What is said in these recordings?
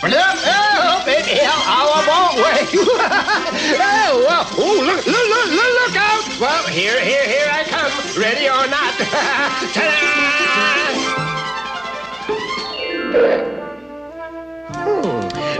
Look, oh, it, yeah, I won't wait. oh, well, oh, look, look, look, look, look out. Well, here, here, here I come. Ready or not. Ta-da!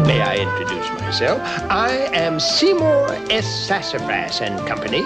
May I introduce myself? I am Seymour S. Sassafras and Company.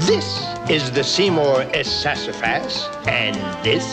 This is the Seymour S. Sassafras, and this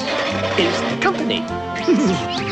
is the company.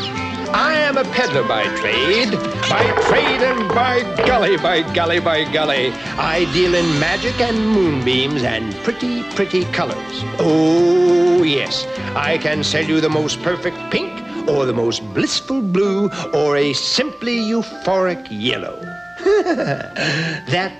I am a peddler by trade, by trade and by golly, by golly, by golly. I deal in magic and moonbeams and pretty, pretty colors. Oh, yes, I can sell you the most perfect pink or the most blissful blue or a simply euphoric yellow. that,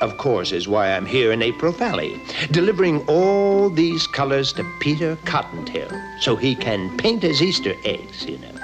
of course, is why I'm here in April Valley, delivering all these colors to Peter Cottontail so he can paint his Easter eggs, you know.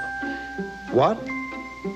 What?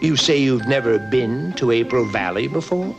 You say you've never been to April Valley before?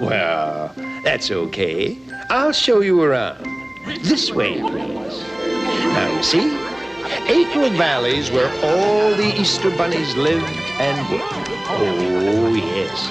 Well, that's okay. I'll show you around. This way, please. Now, you see? April Valley's where all the Easter bunnies live and work. Oh, yes.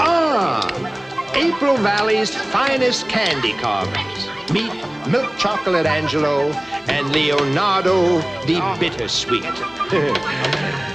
Ah, April Valley's finest candy carvings. Meet Milk Chocolate Angelo and Leonardo the Bittersweet.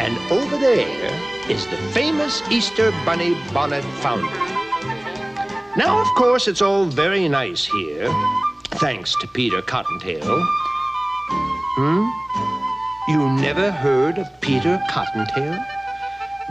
And over there is the famous Easter Bunny Bonnet Foundry. Now, of course, it's all very nice here, thanks to Peter Cottontail. Hmm? You never heard of Peter Cottontail?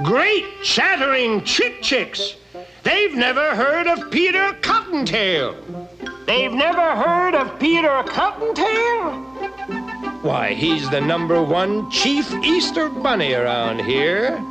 Great chattering chick chicks! They've never heard of Peter Cottontail! They've never heard of Peter Cottontail? Why, he's the number one chief Easter bunny around here.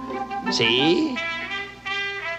See?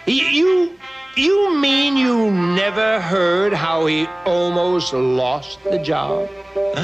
You, you mean you never heard how he almost lost the job? Ah.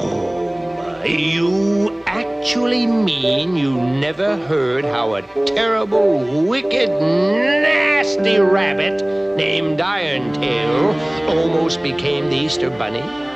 Oh, my. You actually mean you never heard how a terrible, wicked, nasty rabbit named Irontail almost became the Easter bunny?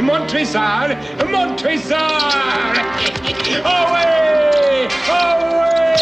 Montresor, Montresor! Away! Away!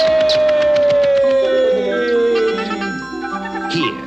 Here,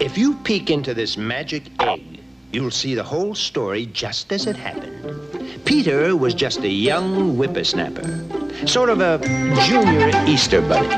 if you peek into this magic egg, you'll see the whole story just as it happened. Peter was just a young whippersnapper, sort of a junior Easter bunny.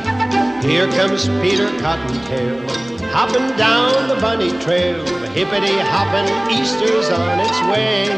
Here comes Peter Cottontail, hopping down the bunny trail. Hippity hopping, Easter's on its way.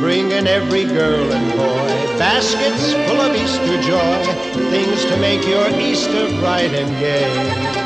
Bringing every girl and boy baskets full of Easter joy, things to make your Easter bright and gay.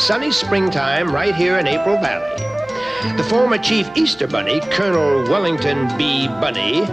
Sunny springtime right here in April Valley. The former Chief Easter Bunny, Colonel Wellington B. Bunny,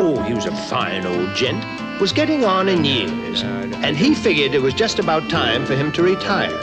oh, he was a fine old gent, was getting on in years, and he figured it was just about time for him to retire.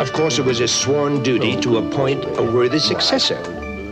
Of course, it was his sworn duty to oh. appoint a worthy successor.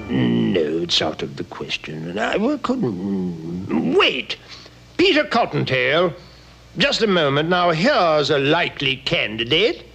No, it's out of the question. And I well, couldn't. Wait! Peter Cottontail, just a moment. Now, here's a likely candidate.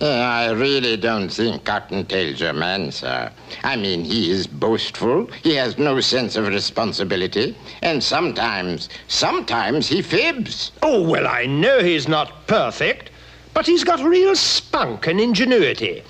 Uh, I really don't think Cottontail's your man, sir. I mean, he is boastful. He has no sense of responsibility. And sometimes, sometimes he fibs. Oh, well, I know he's not perfect, but he's got real spunk and ingenuity.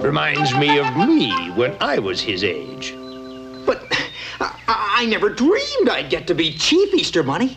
Reminds me of me when I was his age. But I, I never dreamed I'd get to be Chief Easter Bunny.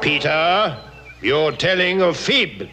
Peter, you're telling a fib.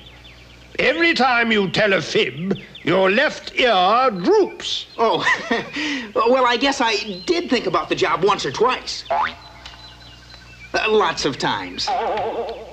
Every time you tell a fib, your left ear droops. Oh, well, I guess I did think about the job once or twice. Uh, lots of times.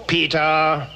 Peter,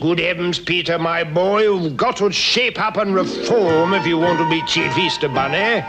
good heavens, Peter, my boy, you've got to shape up and reform if you want to be Chief Easter Bunny.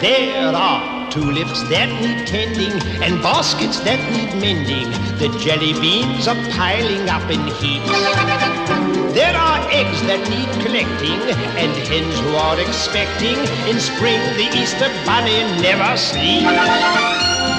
There are tulips that need tending and baskets that need mending. The jelly beans are piling up in heaps. There are eggs that need collecting and hens who are expecting in spring the Easter bunny never sleeps.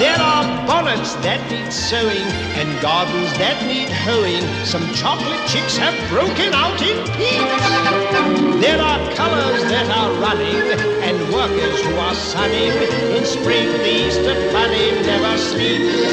There are bonnets that need sewing and gardens that need hoeing. Some chocolate chicks have broken out in peeps. There are colors that are running and workers who are sunning. In spring the Easter bunny never sleeps.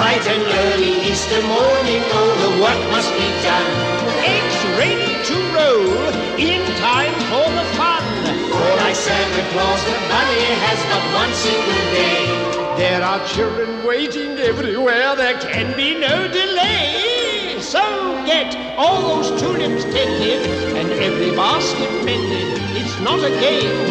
Bright and early Easter morning, oh, the work must be done eggs ready to roll in time for the fun. For like Santa Claus, the bunny has but one single day. There are children waiting everywhere, there can be no delay. So get all those tulips tended and every basket mended. It's not a game,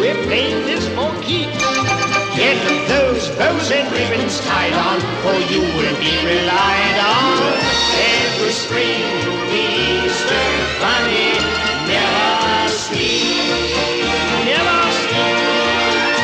we're playing this for keeps. Get those bows and ribbons tied on, for you will be relied on every spring. The Easter Bunny never sleeps, never sleeps.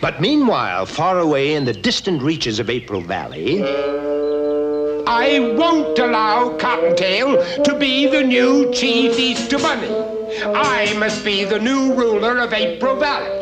But meanwhile, far away in the distant reaches of April Valley, I won't allow Cottontail to be the new Chief Easter Bunny. I must be the new ruler of April Valley.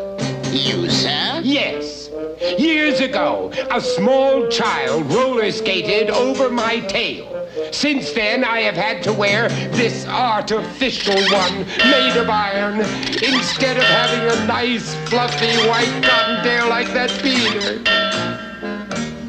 You, sir? Yes. Years ago, a small child roller skated over my tail. Since then, I have had to wear this artificial one made of iron instead of having a nice, fluffy white cottontail like that Peter.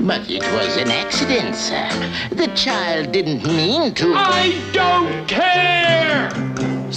But it was an accident, sir. The child didn't mean to. I don't care!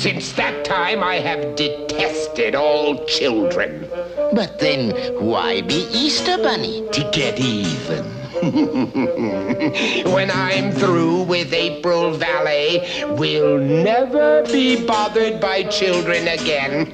Since that time, I have detested all children. But then, why be Easter Bunny? To get even. when I'm through with April Valley, we'll never be bothered by children again.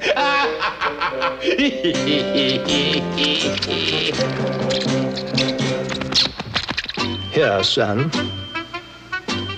Here, son.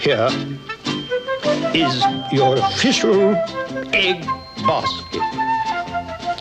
Here is your official egg basket.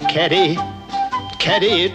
Carry, carry it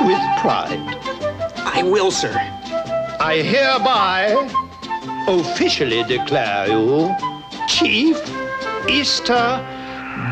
with pride. I will, sir. I hereby officially declare you Chief Easter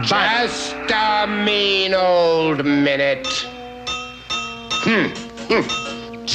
Just a mean old minute. Hmm. hmm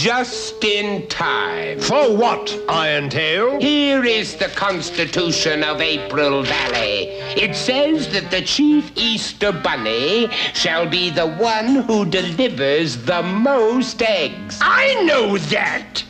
just in time. For what, Irontail? Here is the Constitution of April Valley. It says that the Chief Easter Bunny shall be the one who delivers the most eggs. I know that!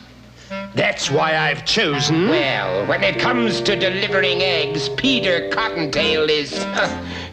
That's why I've chosen. Well, when it comes to delivering eggs, Peter Cottontail is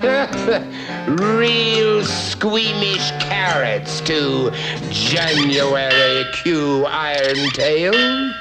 real squeamish carrots to January Q Irontail.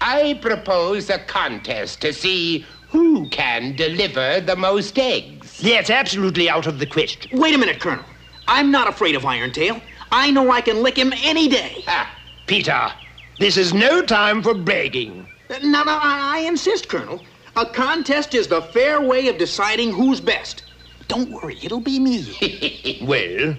I propose a contest to see who can deliver the most eggs. That's absolutely out of the question. Wait a minute, Colonel. I'm not afraid of Irontail. I know I can lick him any day. Ah, Peter, this is no time for begging. No, no, I, I insist, Colonel. A contest is the fair way of deciding who's best. Don't worry, it'll be me. well,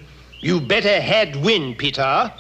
you better head win, Peter,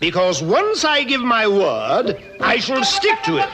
because once I give my word, I shall stick to it.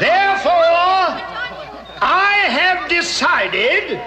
Therefore, I have decided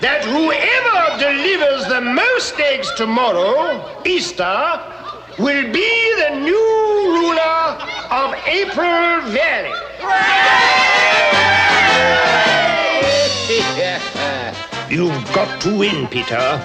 that whoever delivers the most eggs tomorrow, Easter, will be the new ruler of April Valley. You've got to win, Peter.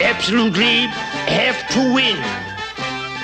Absolutely have to win.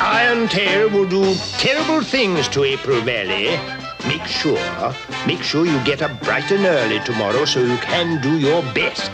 Iron Tail will do terrible things to April Valley. Make sure, make sure you get up bright and early tomorrow so you can do your best.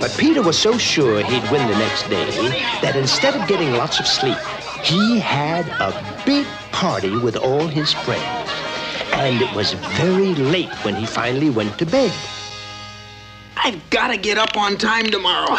But Peter was so sure he'd win the next day that instead of getting lots of sleep, he had a big party with all his friends. And it was very late when he finally went to bed. I've got to get up on time tomorrow.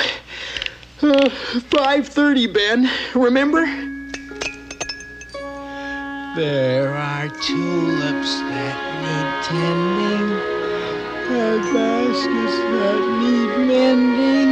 Uh, 5.30, Ben. Remember? There are tulips that need tending, baskets that need mending.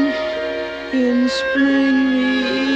In spring, the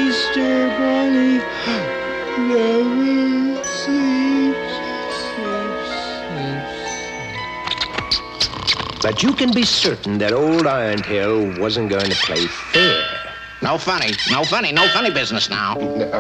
Easter bunny never sleeps, sleeps, sleeps. But you can be certain that old Irontail wasn't going to play fair. No funny, no funny, no funny business now. No.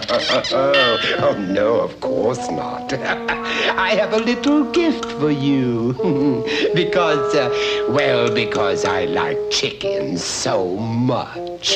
oh, no, of course not. I have a little gift for you. because, uh, well, because I like chickens so much.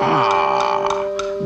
Ah,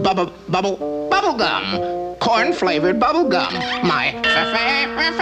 bubble, bubble, bubble gum. Corn flavored bubble gum. My favorite.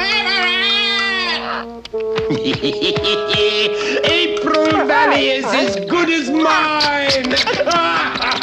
April Valley is as good as mine.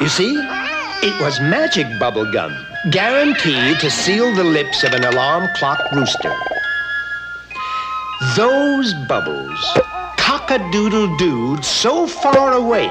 You see, it was magic bubble gum, guaranteed to seal the lips of an alarm clock rooster. Those bubbles cock-a-doodle-dooed so far away,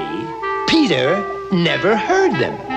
Peter never heard them.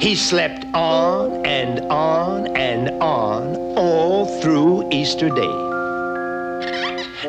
He slept on and on and on all through Easter Day.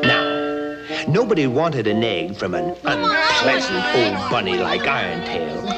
Now, nobody wanted an egg from an unpleasant old bunny like Irontail.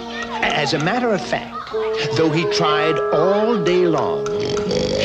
As a matter of fact, though he tried all day long,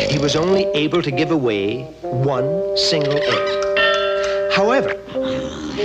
he was only able to give away one single egg. However,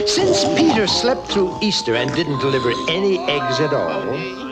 since Peter slept through Easter and didn't deliver any eggs at all,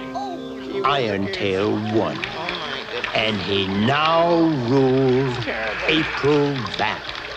Irontail won. And he now ruled April Valley.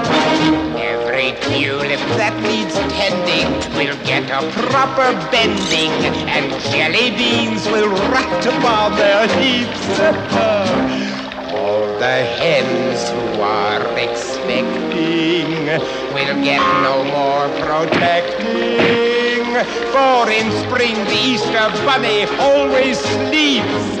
Every tulip that needs tending will get a proper bending, and jelly beans will rot upon their heaps. All the hens who are expecting will get no more protecting. For in spring the Easter bunny always sleeps.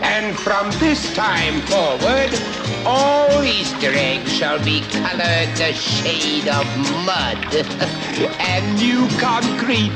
And from this time forward, all Easter eggs shall be colored a shade of mud and new concrete.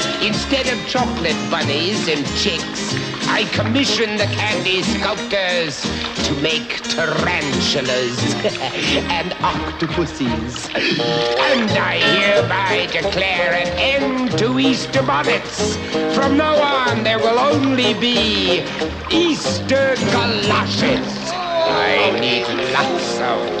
Instead of chocolate bunnies and chicks, I commission the candy sculptors to make tarantulas and octopuses. And I hereby declare an end to Easter bonnets. From now on, there will only be Easter galoshes. I need lots of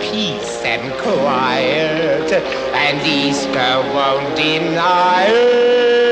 peace and quiet, and Easter won't deny it.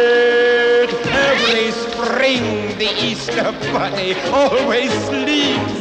Every spring, the Easter bunny always sleeps.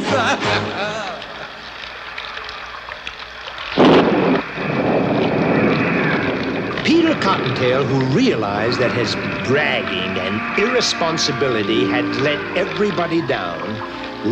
Peter Cottontail, who realized that his bragging and irresponsibility had let everybody down,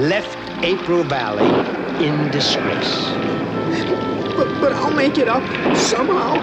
left April Valley in disgrace. But, but I'll make it up somehow.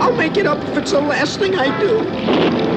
I'll make it up if it's the last thing I do.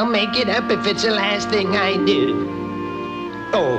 I'll make it up if it's the last thing I do. Oh,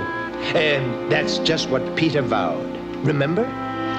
um, that's just what Peter vowed. Remember?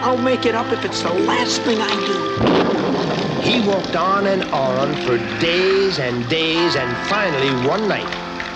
I'll make it up if it's the last thing I do. He walked on and on for days and days, and finally, one night,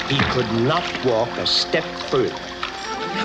he could not walk a step further.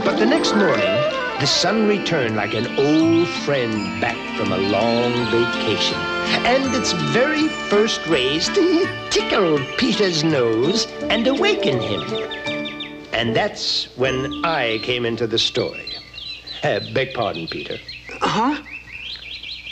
But the next morning, the sun returned like an old friend back from a long vacation. And its very first rays tickled Peter's nose and awakened him. And that's when I came into the story. Uh, beg pardon, Peter. Huh?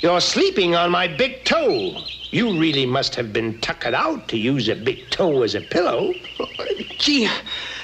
You're sleeping on my big toe. You really must have been tuckered out to use a big toe as a pillow. Gee,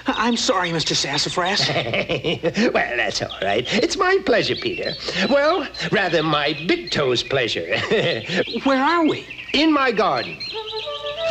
I'm sorry, Mr. Sassafras. well, that's all right. It's my pleasure, Peter. Well, rather my big toe's pleasure. Where are we? In my garden.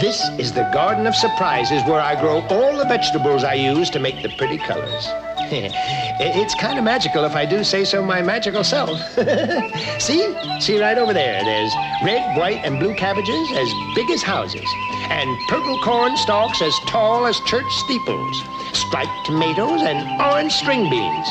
This is the garden of surprises where I grow all the vegetables I use to make the pretty colors. it's kind of magical if I do say so my magical self. See? See right over there. There's red, white, and blue cabbages as big as houses, and purple corn stalks as tall as church steeples, striped tomatoes, and orange string beans.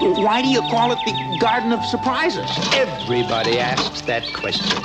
Why do you call it the Garden of Surprises? Everybody asks that question.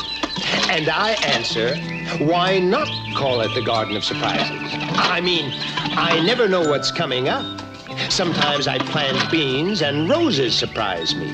And I answer, why not call it the Garden of Surprises? I mean, I never know what's coming up. Sometimes I plant beans and roses surprise me.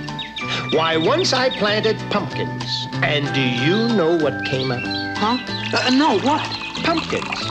Why, once I planted pumpkins. And do you know what came up? Huh? Uh, no, what? Pumpkins.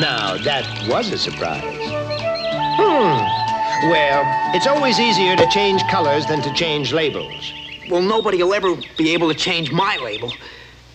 Now, that was a surprise. Hmm. Well, it's always easier to change colors than to change labels. Well, nobody will ever be able to change my label.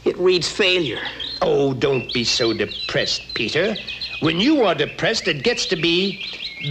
It reads failure. Oh, don't be so depressed, Peter. When you are depressed, it gets to be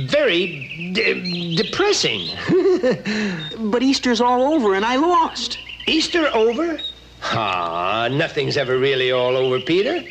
very de- depressing. but Easter's all over and I lost. Easter over? Ah, nothing's ever really all over, Peter.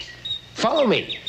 Follow me.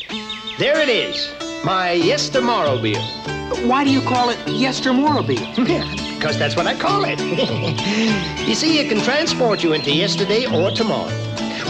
There it is, my yestermorrowmobile. Why do you call it yestermorrowmobile? because that's what I call it. you see, it can transport you into yesterday or tomorrow.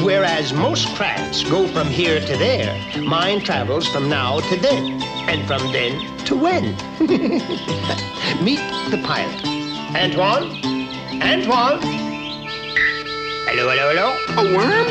Whereas most crafts go from here to there, mine travels from now to then, and from then to when. Meet the pilot. Antoine? Antoine? Hello, hello, hello? A worm?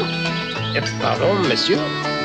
Uh, pardon, monsieur.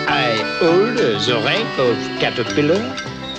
I hold the rank of caterpillar.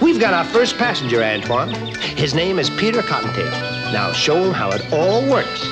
We've got our first passenger, Antoine. His name is Peter Cottontail. Now show him how it all works.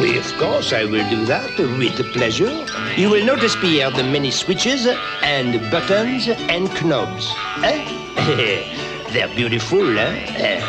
Oui, of course, I will do that with pleasure. You will notice, Pierre, the many switches and buttons and knobs. Eh? They're beautiful, eh?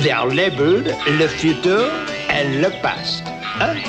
They are labeled Le Futur and Le Past. Eh?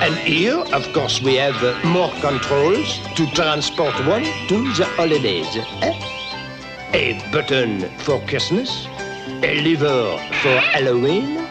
And here, of course, we have more controls to transport one to the holidays. Eh? A button for Christmas, a lever for Halloween.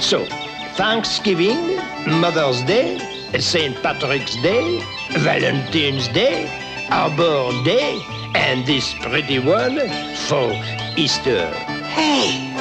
So, Thanksgiving, Mother's Day, St. Patrick's Day, Valentine's Day, Arbor Day, and this pretty one for Easter. Hey,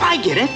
I get it.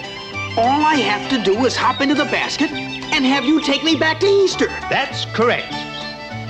All I have to do is hop into the basket and have you take me back to Easter. That's correct.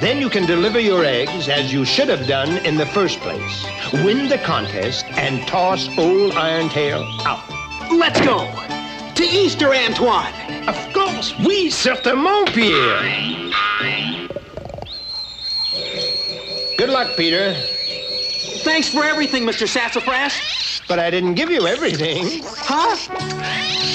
Then you can deliver your eggs as you should have done in the first place. Win the contest and toss old Irontail out. Let's go. To Easter, Antoine. Of course, we oui, certainement, Pierre. Good luck, Peter. Thanks for everything, Mr. Sassafras. But I didn't give you everything. Huh?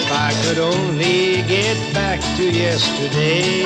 If I could only get back to yesterday,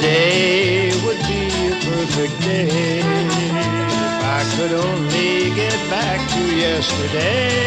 today would be a perfect day. Could only get back to yesterday,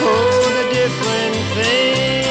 oh, the different things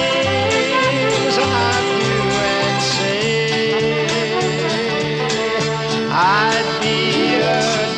I'd do and say, I'd be a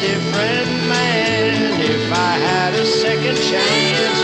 different man if I had a second chance.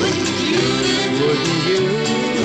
With you, wouldn't you?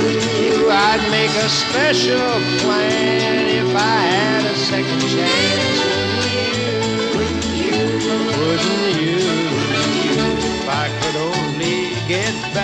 Wouldn't you? I'd make a special plan if I had a second chance.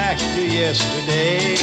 Back to yesterday.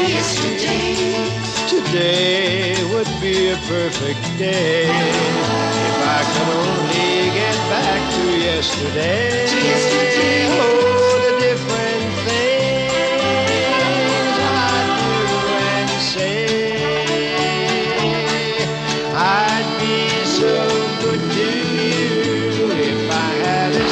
Today would be a perfect day. If I could only get back to yesterday. Oh, the different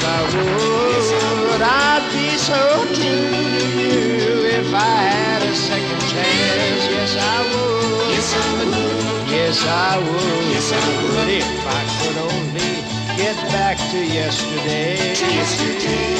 yes I would. I'd be so true to you if I had a second chance. Yes I would. Yes I would. Yes I would. Yes I would. If I could only get back to yesterday. Yesterday.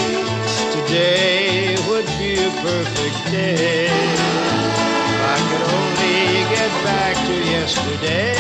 Today would be a perfect day. If I could only get back to yesterday.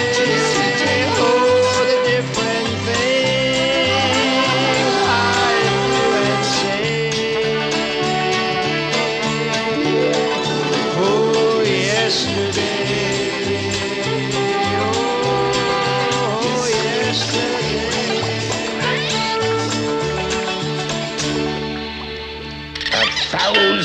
Oh, the different things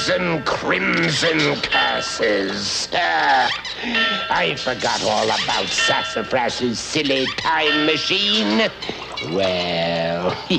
thousand crimson curses. Ah, I forgot all about Sassafras's silly time machine. Well,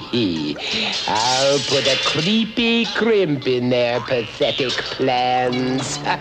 I'll put a creepy crimp in their pathetic plans. now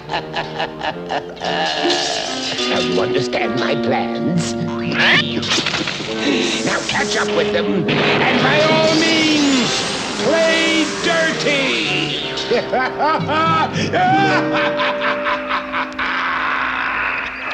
you understand my plans? Now catch up with them, and by all means, play dirty!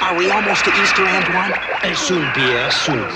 Are we almost to Easter, Antoine? Uh, Soon, Pierre, soon.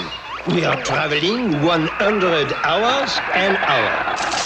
We are traveling 100 hours an hour.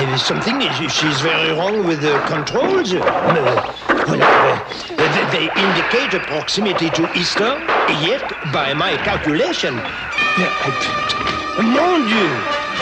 Something, is- she's very wrong with the controls. Uh, uh, they, indicate a proximity to Easter, yet, by my calculation, uh, mon Dieu,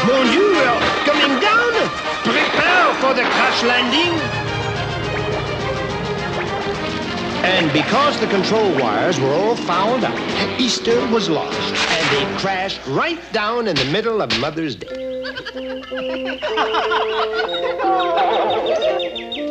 mon Dieu, we are coming down. Prepare for the crash landing. And because the control wires were all fouled up, Easter was lost, and they crashed right down in the middle of Mother's Day.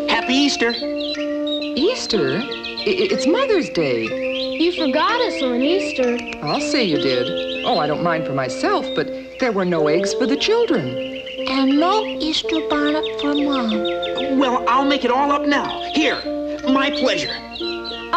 Happy Easter. Easter? I- it's Mother's Day. You forgot us on Easter. I'll say you did. Oh, I don't mind for myself, but there were no eggs for the children. And no Easter bonnet for Mom. Well, I'll make it all up now. Here, my pleasure.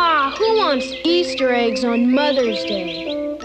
Ah, who wants Easter eggs on Mother's Day?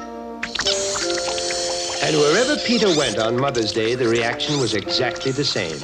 And wherever Peter went on Mother's Day, the reaction was exactly the same.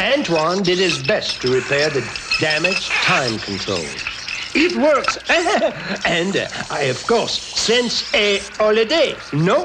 Antoine did his best to repair the damaged time control. It works. and uh, I, of course, sense a holiday. No?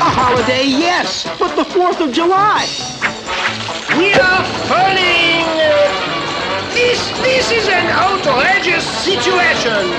A holiday, yes, but the 4th of July. We are falling! This, this is an outrageous situation!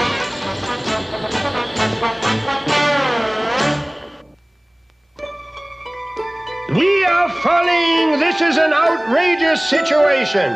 We are falling! This is an outrageous situation!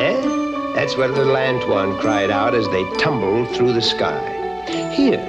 Eh? That's what little Antoine cried out as they tumbled through the sky. Here,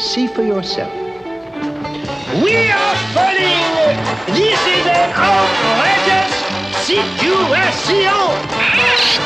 see for yourself. We are falling! This is an outrageous situation!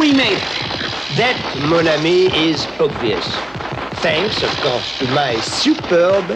We made it. That, mon ami, is obvious. Thanks, of course, to my superb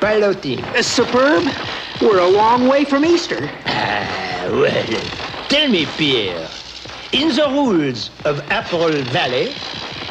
piloting. Uh, superb. We're a long way from Easter. Ah, well, tell me, Pierre, in the rules of April Valley,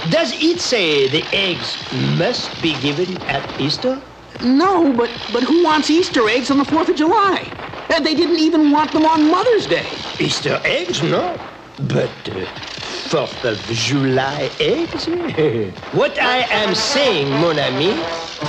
does it say the eggs must be given at Easter? No, but but who wants Easter eggs on the 4th of July? Uh, they didn't even want them on Mother's Day. Easter eggs, no? But uh, 4th of July eggs? what I am saying, mon ami,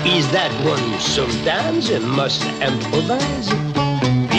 is that one sometimes must improvise.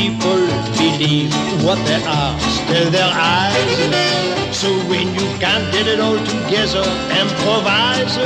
People believe what they eyes tell their eyes. So when you can't get it all together, improvise.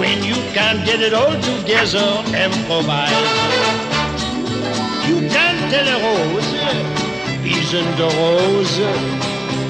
When you can't get it all together, improvise. You can't tell a rose isn't a rose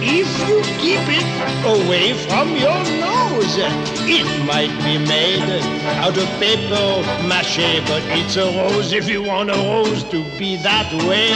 if you keep it away from your nose. It might be made out of paper mache, but it's a rose if you want a rose to be that way.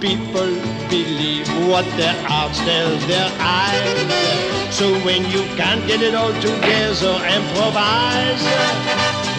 People believe what their hearts tell their eyes. So when you can't get it all together, improvise.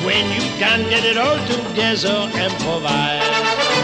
When you can't get it all together, improvise.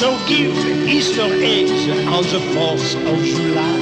So give Easter eggs on the 4th of July.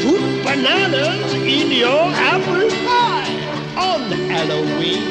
Put bananas in your apple pie on Halloween.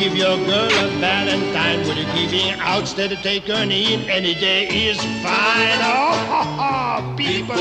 Give your girl a valentine with a giving out instead of take her in. Any day is fine. Oh, ha, ha. people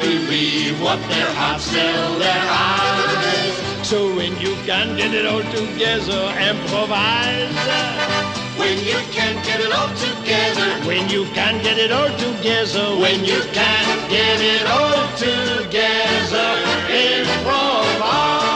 believe what their hearts tell their eyes. So when you can get it all together, improvise. When you can get it all together. When you can get it all together. When you can get it all together. Improvise.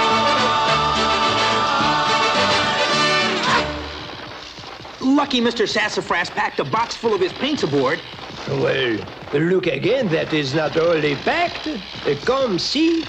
Lucky Mr. Sassafras packed a box full of his paints aboard. Well, look again, that is not only packed. Come see.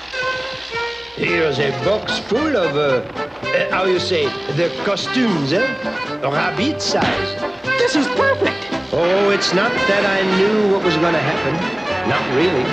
Here's a box full of, uh, uh, how you say, the costumes, eh? Rabbit size. This is perfect. Oh, it's not that I knew what was going to happen. Not really.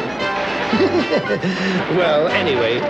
well, anyway,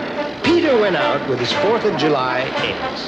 Peter went out with his 4th of July eggs.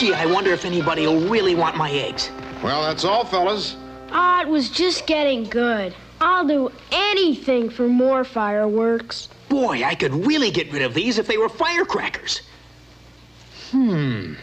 Gee, I wonder if anybody will really want my eggs. Well, that's all, fellas. Ah, it was just getting good. I'll do anything for more fireworks. Boy, I could really get rid of these if they were firecrackers. Hmm.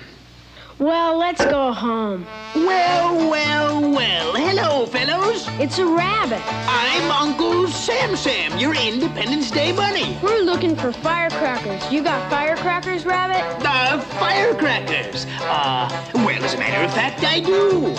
Well, let's go home. Well, well, well. Hello, fellows. It's a rabbit. I'm Uncle Sam Sam, your Independence Day bunny. We're looking for firecrackers. You got firecrackers, Rabbit? The firecrackers. Uh, well, as a matter of fact, I do.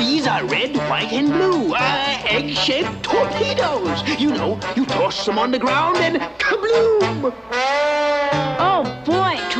These are red, white, and blue. Uh, egg-shaped torpedoes. You know, you toss them on the ground and kabloom!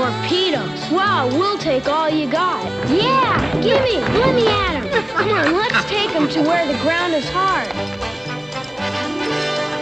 Boy, torpedoes. Wow, we'll take all you got. Yeah, gimme. Let me at them. Come on, let's take them to where the ground is hard.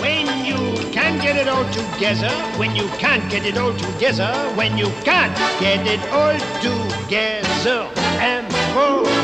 When you can get it all together, when you can't get it all together, when you can't get it all together, improvise.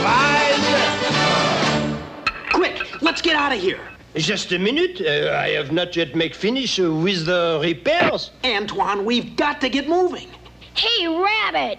Quick, let's get out of here. Just a minute. Uh, I have not yet made finish uh, with the repairs. Antoine, we've got to get moving. Hey, Rabbit.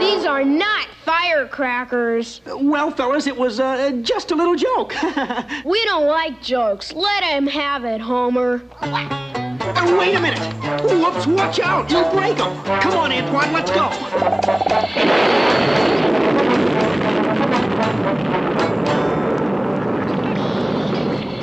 These are not firecrackers. Well, fellas, it was uh, just a little joke. we don't like jokes. Let him have it, Homer. Uh, wait a minute. Whoops, watch out. You'll break them. Come on, Antoine, let's go.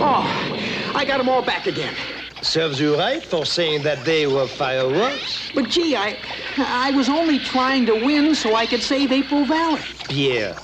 Oh, I got them all back again. Serves you right for saying that they were fireworks. But gee, I, I was only trying to win so I could save April Valley. Pierre,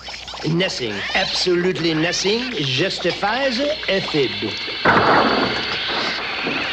nothing, absolutely nothing justifies a fib.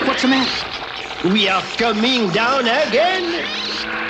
What's the matter? We are coming down again.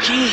Gee,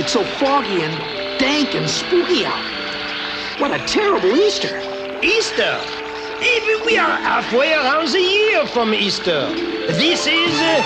it's so foggy and dank and spooky out. What a terrible Easter. Easter? Even we are halfway around the year from Easter. This is uh,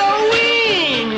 Halloween.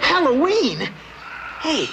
Halloween? Hey,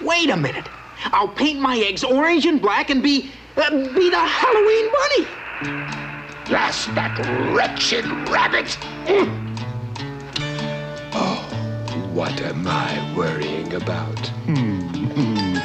wait a minute. I'll paint my eggs orange and black and be uh, be the Halloween bunny. Blast that wretched rabbit! Oh, what am I worrying about? Hmm.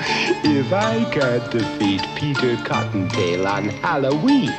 If I can't defeat Peter Cottontail on Halloween,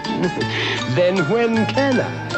then when can I?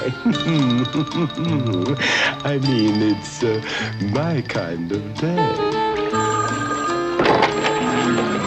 I mean, it's uh, my kind of day.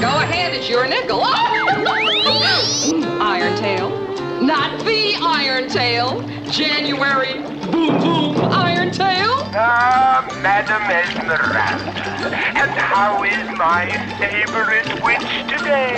Go ahead, it's your nickel. Iron Tail. Not the Iron Tail. January. Boom, boom, Iron Tail. Ah, Madam Esmeralda. And how is my favorite witch today?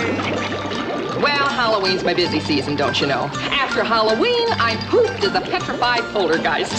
Well, Halloween's my busy season, don't you know? After Halloween, I'm pooped as a petrified poltergeist.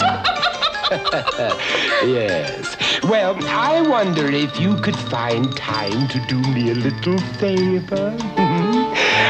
yes. Well, I wonder if you could find time to do me a little favor.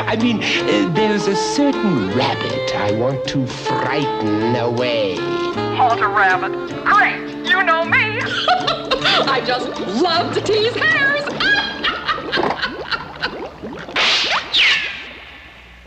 I mean, uh, there's a certain rabbit I want to frighten away. Halter rabbit. Great, you know me. I just love to tease hares.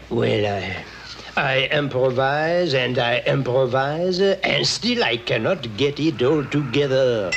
Well, I, I improvise and I improvise, and still I cannot get it all together.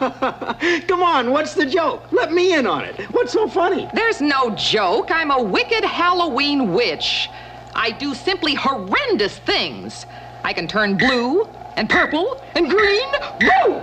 Come on, what's the joke? Let me in on it. What's so funny? There's no joke. I'm a wicked Halloween witch. I do simply horrendous things. I can turn blue and purple and green. Woo!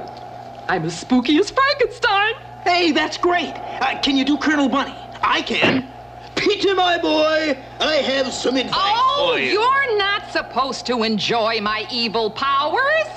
I'm as spooky as Frankenstein. Hey, that's great. Uh, can you do Colonel Bunny? I can. Peter, my boy, I have some advice Oh, for you. you're not supposed to enjoy my evil powers.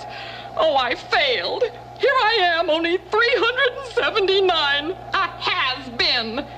Oh, I failed. Here I am, only 379. A has been.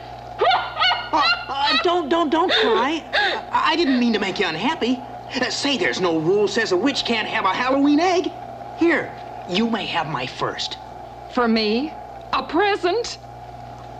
Uh, don't, don't, don't cry. I, I didn't mean to make you unhappy. Uh, say there's no rule says a witch can't have a Halloween egg. Here, you may have my first. For me? A present?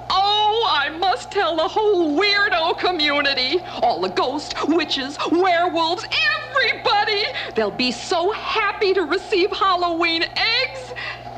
Oh, I must tell the whole weirdo community. All the ghosts, witches, werewolves, everybody. They'll be so happy to receive Halloween eggs.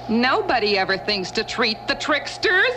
Nobody ever thinks to treat the tricksters.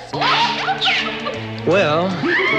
Well,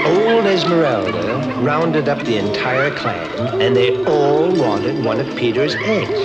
old Esmeralda rounded up the entire clan, and they all wanted one of Peter's eggs.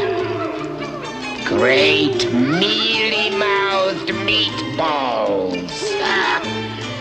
Great mealy-mouthed meatballs. Ah,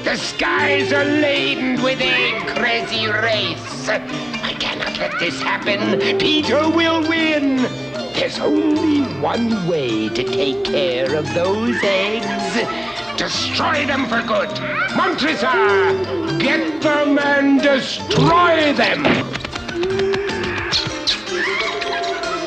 the skies are laden with a crazy race. I cannot let this happen. Peter will win. There's only one way to take care of those eggs. Destroy them for good. Montresor, get them and destroy them.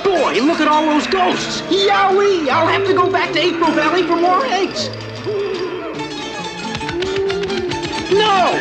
Boy, look at all those ghosts. Yowie! I'll have to go back to April Valley for more eggs. No!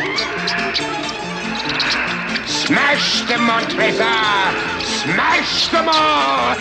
Smash them, Montresor! Smash them all!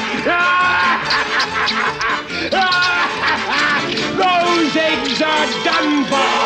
Those eggs are done for!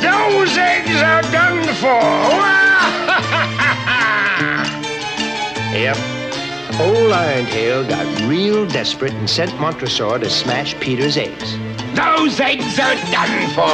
Those eggs are done for! Yep. Old Irontail got real desperate and sent Montresor to smash Peter's eggs. Those eggs are done for!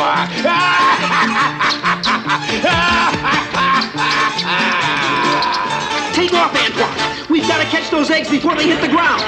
Take off, Antoine. We've got to catch those eggs before they hit the ground.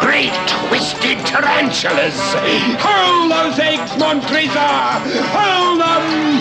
Great twisted tarantulas! Hurl those eggs, Montresor! Hurl them!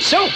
So,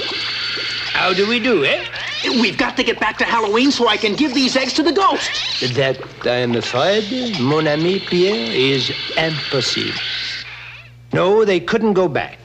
how do we do, eh? We've got to get back to Halloween so I can give these eggs to the ghosts. That, I'm afraid, mon ami Pierre, is impossible. No, they couldn't go back.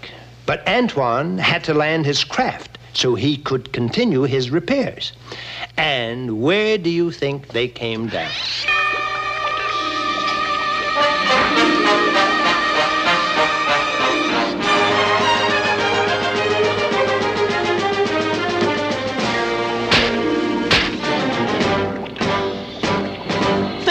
But Antoine had to land his craft so he could continue his repairs. And where do you think they came down?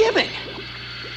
Thanksgiving.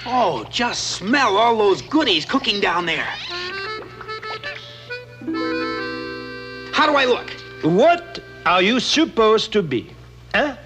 Oh, just smell all those goodies cooking down there. How do I look? What are you supposed to be? Huh?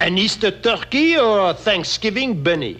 An Easter turkey or a Thanksgiving bunny?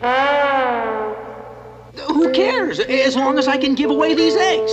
Who cares? As long as I can give away these eggs.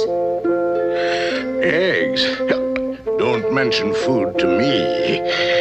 Eggs? Don't mention food to me.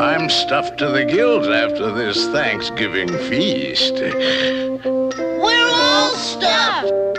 I'm stuffed to the gills after this Thanksgiving feast. We're all stuffed.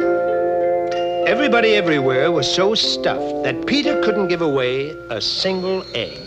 Everybody everywhere was so stuffed that Peter couldn't give away a single egg.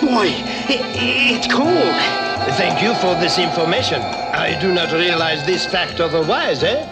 Boy, i it's cold. Thank you for this information. I do not realize this fact otherwise, eh?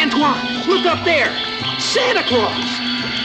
Antoine, look up there. Santa Claus.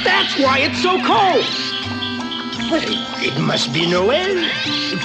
That's why it's so cold. But It must be Noel,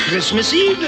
Christmas Eve.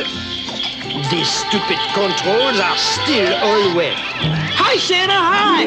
These stupid controls are still all wet. Hi, Santa. Hi.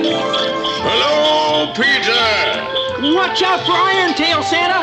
Hello, Peter. Watch out for Irontail, Santa.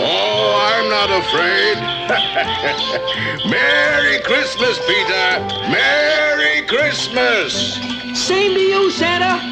Oh, I'm not afraid. Merry Christmas, Peter. Merry Christmas. Same to you, Santa.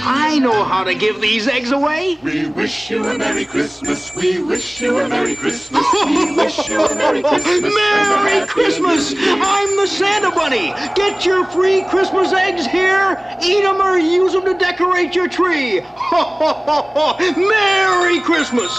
Hey, I know how to give these eggs away. We wish you a Merry Christmas. We wish you a Merry Christmas. We wish you a Merry Christmas. Merry Christmas! I'm the Santa Bunny. Get your free Christmas eggs here. Eat them or use them to decorate your tree. Ho, ho, ho, ho. Merry Christmas!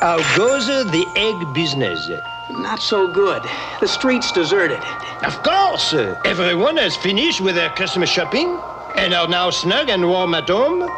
How goes uh, the egg business? Not so good. The street's deserted. Of course. uh, Everyone has finished with their Christmas shopping and are now snug and warm at home.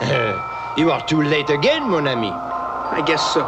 You are too late again, mon ami. I guess so.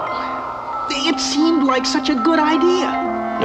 It seemed like such a good idea.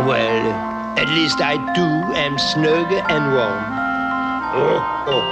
Well, at least I too am snug and warm. Oh, oh,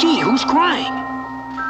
Gee, who's crying?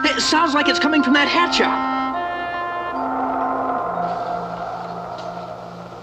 It sounds like it's coming from that hat shop.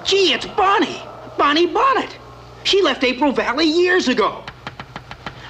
Gee, it's Bonnie. Bonnie Bonnet. She left April Valley years ago.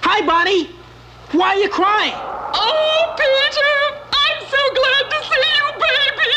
Hi, Bonnie. Why are you crying? Oh, Peter! I'm so glad to see you, baby!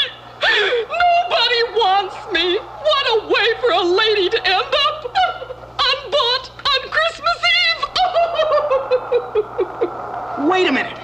Nobody wants me! What a way for a lady to end up! Unbought on Christmas Eve! Wait a minute.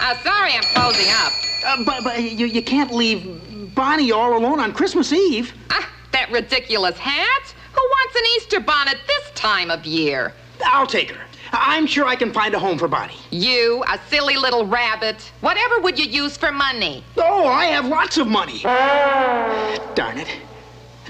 Uh, sorry, I'm closing up. Uh, but but you, you can't leave Bonnie all alone on Christmas Eve. Ah, that ridiculous hat? Who wants an Easter bonnet this time of year? I'll take her. I'm sure I can find a home for Bonnie. You, a silly little rabbit. Whatever would you use for money? Oh, I have lots of money. Darn it.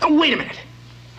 Oh, wait a minute.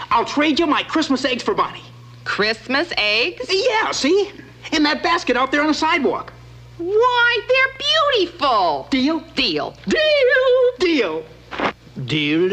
I'll trade you my Christmas eggs for Bonnie. Christmas eggs? Yeah, see? In that basket out there on the sidewalk. Why, they're beautiful. Deal? Deal. Deal! Deal! Deal?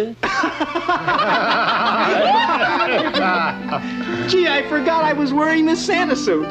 Gee, I forgot I was wearing this Santa suit.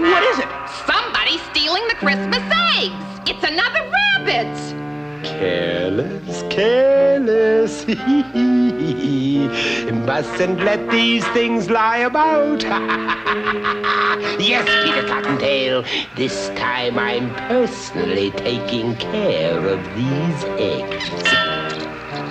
What is it? Somebody's stealing the Christmas eggs. It's another rabbit. Careless, careless. Mustn't let these things lie about. yes, Peter Cottontail. This time I'm personally taking care of these eggs.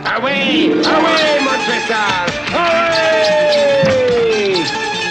Away! Away, Montresor! Away!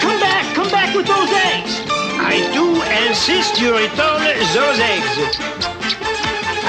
Come back! Come back with those eggs! I do insist you return those eggs.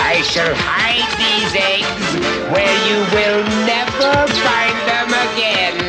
I shall hide these eggs where you will never find them again.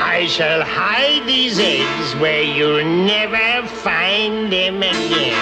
I shall hide these eggs where you'll never find them again.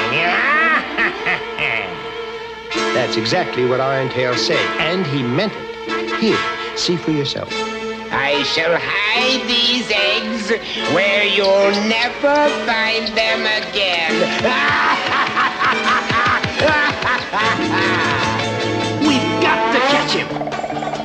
That's exactly what Irontail said, and he meant it. Here, see for yourself. I shall hide these eggs where you'll never find them again. We've got to catch him.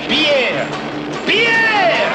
Pierre! Pierre!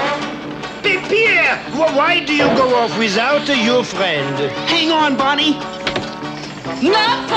Pierre! Why do you go off without your friend? Hang on, Bonnie. Not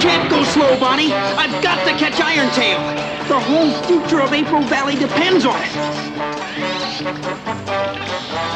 Can't go slow, Bonnie. I've got to catch Irontail. The whole future of April Valley depends on it.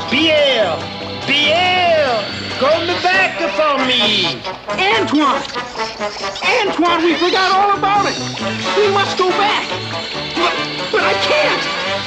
Pierre! Pierre! Come back for me! Antoine! Antoine, we forgot all about it. We must go back. But, but I can't.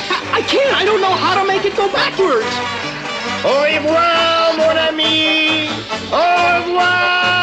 I, I can't. I don't know how to make it go backwards. Au revoir, mon ami! Au revoir!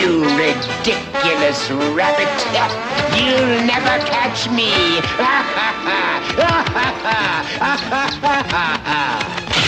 You ridiculous rabbit. You'll never catch me.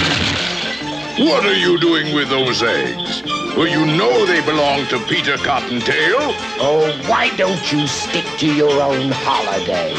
What are you doing with those eggs? Well, you know they belong to Peter Cottontail. oh, why don't you stick to your own holiday?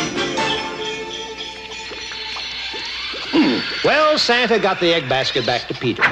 Hmm. Well, Santa got the egg basket back to Peter.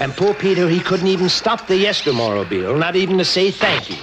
And poor Peter, he couldn't even stop the Yestermorrowbile, not even to say thank you.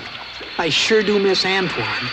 I sure do miss Antoine.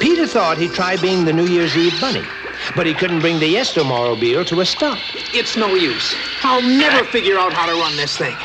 Peter thought he'd try being the New Year's Eve bunny, but he couldn't bring the Yestermorrowbile to a stop. It's no use. I'll never figure out how to run this thing.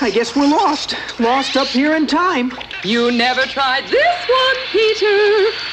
I guess we're lost. Lost up here in time. You never tried this one, Peter.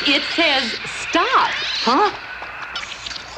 It says stop. Huh?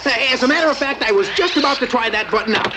Uh, as a matter of fact, I was just about to try that button out.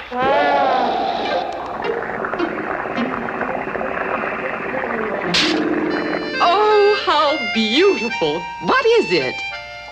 Oh, how beautiful. What is it?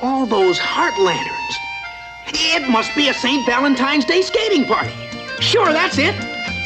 All those heart lanterns. It must be a St. Valentine's Day skating party. Sure, that's it.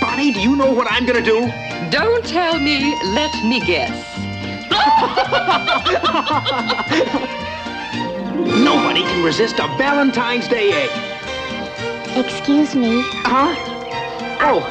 Bonnie, do you know what I'm gonna do? Don't tell me. Let me guess. Nobody can resist a Valentine's Day egg. Excuse me. Huh? Oh,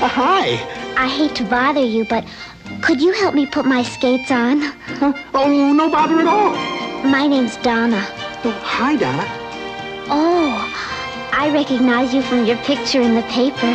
hi. I hate to bother you, but could you help me put my skates on? Huh? Oh, no bother at all. My name's Donna. Oh, hi, Donna. Oh, I recognize you from your picture in the paper.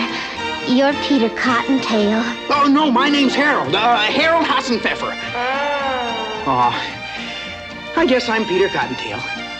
You're Peter Cottontail. Oh, no, my name's Harold. Uh, Harold Hassenpfeffer. Oh, I guess I'm Peter Cottontail.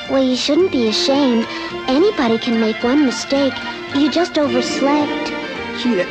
Well, you shouldn't be ashamed. Anybody can make one mistake. You just overslept. Gee, that,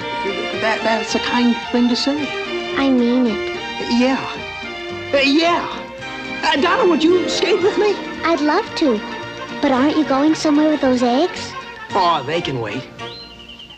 that, that's a kind thing to say. I mean it. Yeah. Uh, yeah. Uh, Donna, would you skate with me? I'd love to. But aren't you going somewhere with those eggs? Oh, they can wait.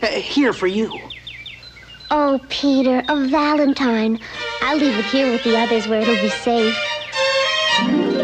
Uh, here for you. Oh, Peter, a Valentine. I'll leave it here with the others where it'll be safe.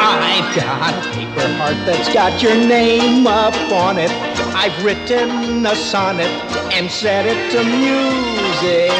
I've got a paper heart that's got your name up on it. I've written a sonnet and set it to music.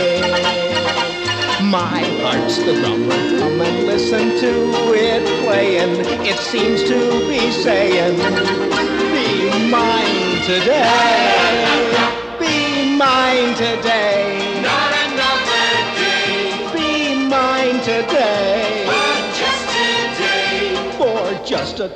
My heart's the drummer, come and listen to it playing. It seems to be saying, Be mine today. Be mine today.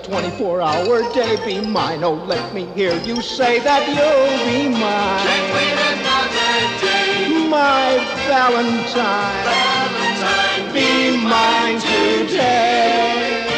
24-hour day be mine. Oh, let me hear you say that you'll be mine. Gently and my, my Valentine, Valentine be, be mine today.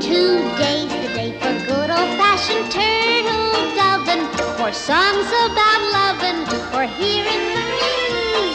Today's the day for good old-fashioned turtle dovin', for songs about lovin', for hearing the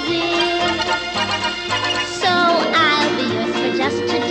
music. So I'll be yours for just today.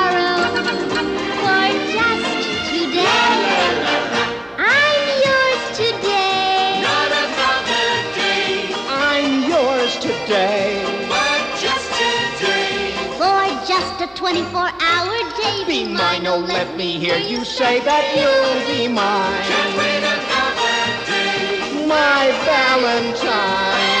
24-hour day. Be mine. Oh, let me hear you say that you'll be mine. wait another day. My. Valentine,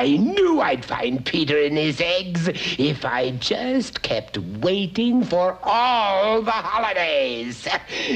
I knew I'd find Peter in his eggs if I just kept waiting for all the holidays.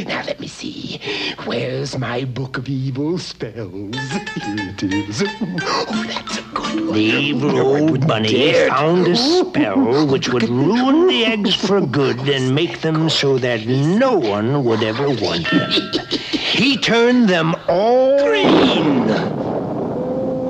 Now let me see. Where's my book of evil spells? Here it is. Oh, that's a good one. The evil No, old bunny dare found a spell which would ruin the eggs for good and make them so that no one would ever want them. He turned them all green.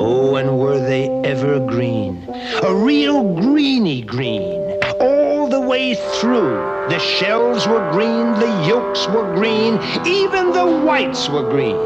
Oh, and were they ever green? A real greeny green. All the way through. The shells were green, the yolks were green, even the whites were green.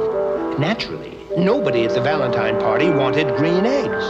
Naturally, nobody at the Valentine party wanted green eggs.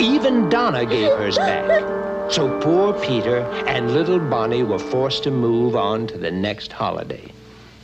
Even Donna gave hers back. So poor Peter and little Bonnie were forced to move on to the next holiday.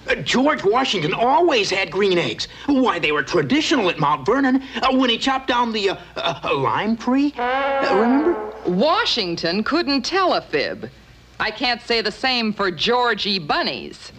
Uh, George Washington always had green eggs. Why, they were traditional at Mount Vernon uh, when he chopped down the uh, uh, lime tree. Uh, remember? Washington couldn't tell a fib. I can't say the same for Georgie bunnies.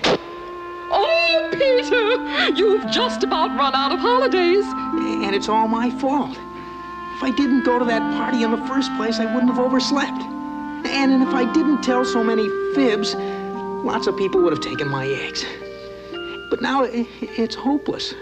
Oh, Peter, you've just about run out of holidays. And it's all my fault. If I didn't go to that party in the first place, I wouldn't have overslept. And if I didn't tell so many fibs, lots of people would have taken my eggs. But now i- it's hopeless.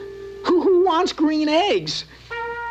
Who, who wants green eggs?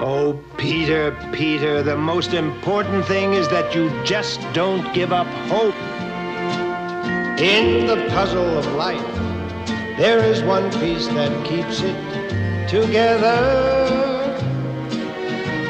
Oh, Peter, Peter, the most important thing is that you just don't give up hope. In the puzzle of life, there is one piece that keeps it together.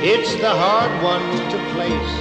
It's the hard one to place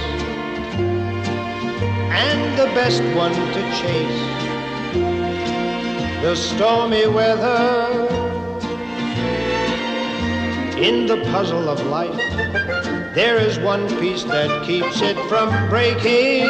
and the best one to chase. The stormy weather in the puzzle of life, there is one piece that keeps it from breaking.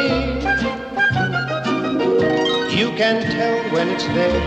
You can tell when it's there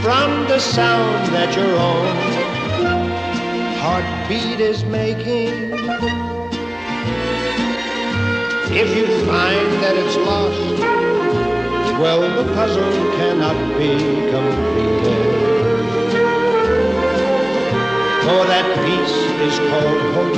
from the sound that your own heartbeat is making. If you find that it's lost, well, the puzzle cannot be completed. For that piece is called hope,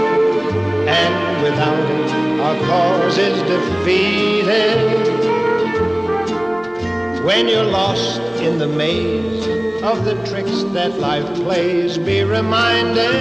and without it, our cause is defeated. When you're lost in the maze of the tricks that life plays, be reminded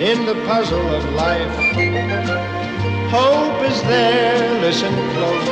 in the puzzle of life, hope is there, listen close,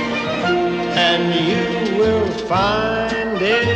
and you will find it.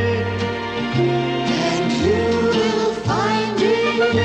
And you will find it.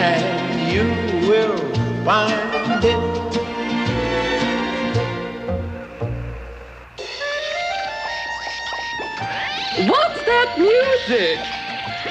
And you will find it. What's that music?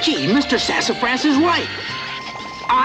Gee, Mr. Sassafras is right.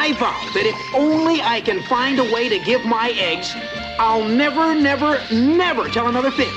I vow that if only I can find a way to give my eggs, I'll never, never, never tell another fib.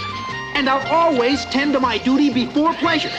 And I'll always tend to my duty before pleasure.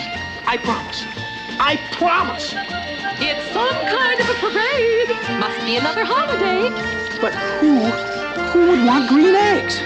I promise. I promise. It's some kind of a parade. Must be another holiday. But who, who would want green eggs?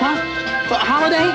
Huh? A holiday?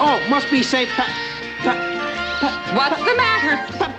Oh, must be St. Pa- Pa- What's the matter?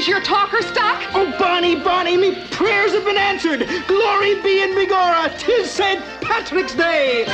Is your talker stuck? Oh, Bonnie, Bonnie, me prayers have been answered. Glory be in begorra. Tis St. Patrick's Day.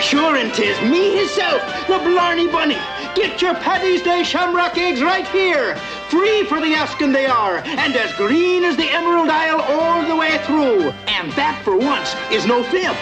Sure and tis me hisself, the Blarney Bunny. Get your Paddy's Day shamrock eggs right here. Free for the asking they are, and as green as the Emerald Isle all the way through. And that, for once, is no fib.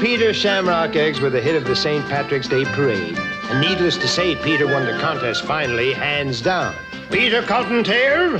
Peter Shamrock eggs were the hit of the St. Patrick's Day parade. And needless to say, Peter won the contest finally, hands down. Peter Cottontail,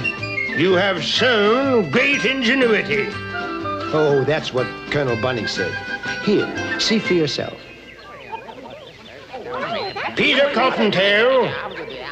you have shown great ingenuity. Oh, that's what Colonel Bunny said. Here, see for yourself. Peter Cottontail,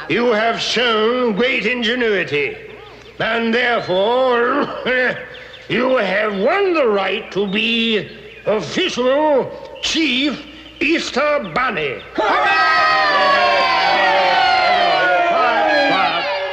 you have shown great ingenuity. And therefore, you have won the right to be official Chief Easter Bunny.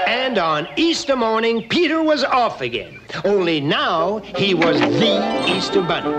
And on Easter morning, Peter was off again. Only now he was the Easter Bunny.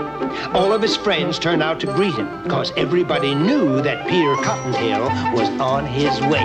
All of his friends turned out to greet him because everybody knew that Peter Cottontail was on his way.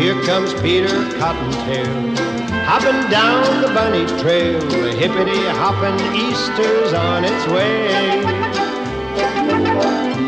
Here comes Peter Cottontail, hopping down the bunny trail. The hippity hopping Easter's on its way.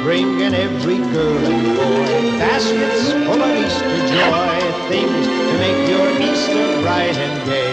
Bringing every girl and boy baskets full of Easter joy, things to make your Easter bright and gay.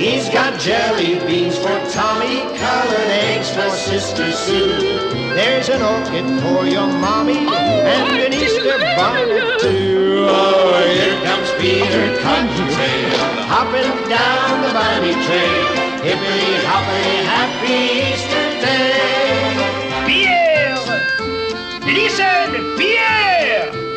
He's got jelly beans for Tommy, colored eggs for Sister Sue. There's an orchid for your mommy, and an Easter bonnet too. Oh, here comes Peter Cottontail, hopping down the bunny trail. Hippity hoppity, happy Easter day.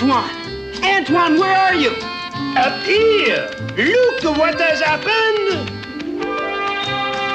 Antoine! Antoine, where are you? Up here! Look what has happened!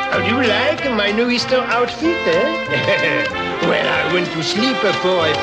How do you like my new Easter outfit, eh? well, I went to sleep for a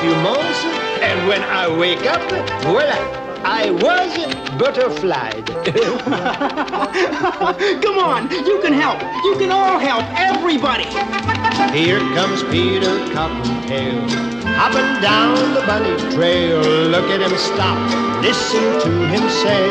few months, and when I wake up, voila, I was butterflied. Come on, you can help. You can all help. Everybody. Here comes Peter Cottontail, hopping down the bunny trail. Look at him stop, listen to him say.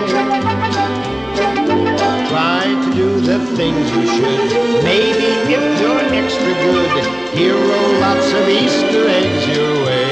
Try to do the things you should. Maybe if you're extra good, he'll roll lots of Easter eggs your way.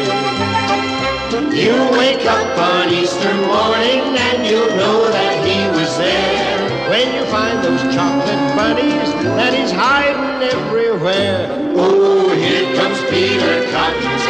You wake up on Easter morning and you'll know that he was there. When you find those chocolate bunnies that he's hiding everywhere. Oh, here comes Peter Cotton